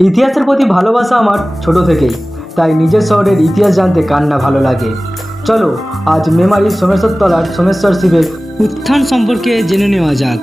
ইতিহাসের প্রতি ভালোবাসা আমার ছোট থেকেই, তাই নিজের শহরের ইতিহাস জানতে কার না ভালো লাগে। চলো, আজ মেমারি সোমেশ্বর তলার সোমেশ্বর শিবের উত্থান সম্পর্কে জেনে নেওয়া যাক।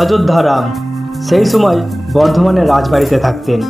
অযোধ্যা রাম, সেই সময় বর্ধমানের রাজবাড়িতে থাকতেন।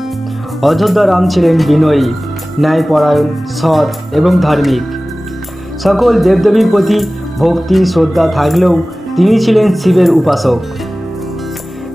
অযোধ্যা রাম ছিলেন বিনয়ী, ন্যায়পরায়ণ, সৎ এবং ধার্মিক। সকল দেবদেবীর প্রতি ভক্তি, শ্রদ্ধা থাকলেও তিনি ছিলেন শিবের উপাসক।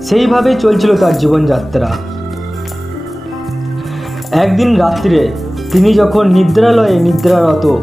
সেইভাবে চলছিল তার জীবনযাত্রা। একদিন রাত্রে তিনি যখন নিদ্রালয়ে নিদ্রারত,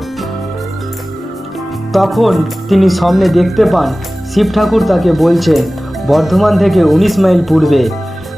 তখন তিনি সামনে দেখতে পান শিব ঠাকুর তাকে বলছেন বর্ধমান থেকে উনিশ মাইল পূর্বে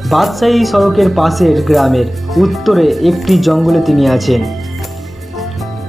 বাদশাহী সড়কের পাশের গ্রামের উত্তরে একটি জঙ্গলে তিনি আছেন।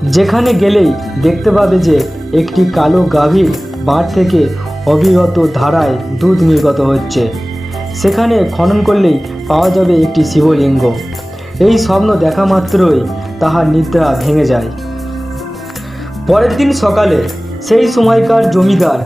যেখানে গেলেই দেখতে পাবে যে একটি কালো গাভীর বাঁট থেকে অবিরত ধারায় দুধ নির্গত হচ্ছে। সেখানে খনন করলেই পাওয়া যাবে একটি শিবলিঙ্গ। এই স্বপ্ন দেখা মাত্রই তাহার নিদ্রা ভেঙে যায়। পরের দিন সকালে সেই সময়কার জমিদার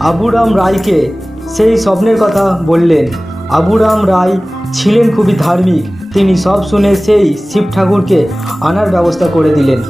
আবুরাম রায়কে সেই স্বপ্নের কথা বললেন। আবুরাম রায় ছিলেন খুবই ধার্মিক। তিনি সব শুনে সেই শিব ঠাকুরকে আনার ব্যবস্থা করে দিলেন।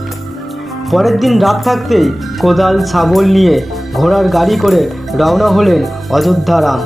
পরের দিন রাত থাকতেই কোদাল শাবল নিয়ে ঘোড়ার গাড়ি করে রওনা হলেন অযোধ্যারাম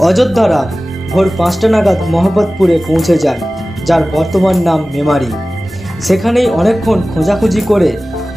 অযোধ্যারাম ভোর পাঁচটা নাগাদ মোহাম্মদপুরে পৌঁছে যান, যার বর্তমান নাম মেমারি। সেখানেই অনেকক্ষণ খোঁজাখুঁজি করে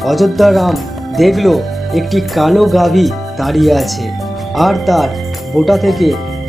অযোধ্যারাম দেখল একটি কালো গাভী দাঁড়িয়ে আছে আর তার বোটা থেকে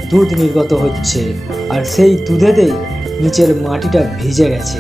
দুধ নির্গত হচ্ছে আর সেই দুধেতেই নিচের মাটিটা ভিজে গেছে।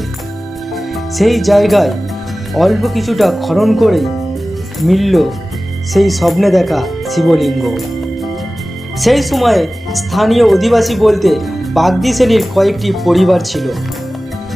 সেই জায়গায় অল্প কিছুটা খনন করেই মিলল সেই স্বপ্নে দেখা শিবলিঙ্গ। সেই সময়ে স্থানীয় অধিবাসী বলতে বাগদি শ্রেণির কয়েকটি পরিবার ছিল।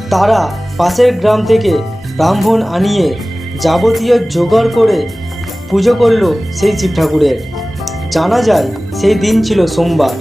তারা পাশের গ্রাম থেকে ব্রাহ্মণ আনিয়ে যাবতীয় জোগাড় করে পুজো করল সেই শিব ঠাকুরের জানা যায় সেই দিন ছিল সোমবার।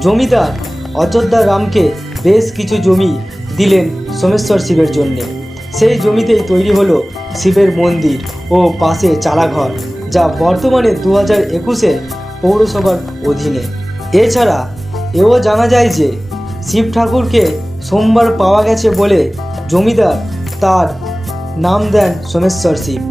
জমিদার অযোধ্যা রামকে বেশ কিছু জমি দিলেন সোমেশ্বর শিবের জন্যে। সেই জমিতেই তৈরি হলো শিবের মন্দির ও পাশে চালাঘর, যা বর্তমানে দু হাজার একুশে পৌরসভার অধীনে। এছাড়া এও জানা যায় যে শিব ঠাকুরকে সোমবার পাওয়া গেছে বলে জমিদার তার নাম দেন সোমেশ্বর শিব।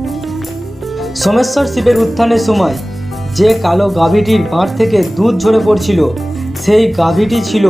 সোমেশ্বর শিবের উত্থানের সময় যে কালো গাভীটির বাঁট থেকে দুধ ঝরে পড়ছিল, সেই গাভীটি ছিল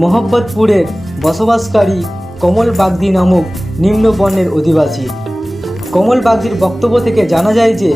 মোহাম্মদপুরের বসবাসকারী কমল বাগদি নামক নিম্ন বর্ণের অধিবাসী। কমল বাগদির বক্তব্য থেকে জানা যায় যে,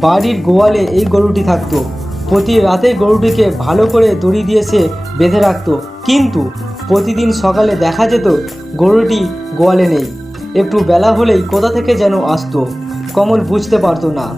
বাড়ির গোয়ালে এই গরুটি থাকতো। প্রতি রাতে গরুটিকে ভালো করে দড়ি দিয়ে সে বেঁধে রাখতো। কিন্তু প্রতিদিন সকালে দেখা যেত, গরুটি গোয়ালে নেই। একটু বেলা হলেই কোথা থেকে যেন আসতো, কমল বুঝতে পারতো না।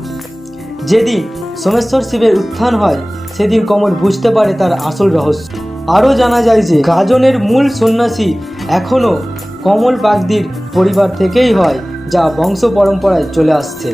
যেদিন সোমেশ্বর শিবের উত্থান হয়, সেদিন কমল বুঝতে পারে তার আসল রহস্য। আরও জানা যায় যে, গাজনের মূল সন্ন্যাসী এখনও কমল বাগদির পরিবার থেকেই হয় যা বংশ পরম্পরায় চলে আসছে।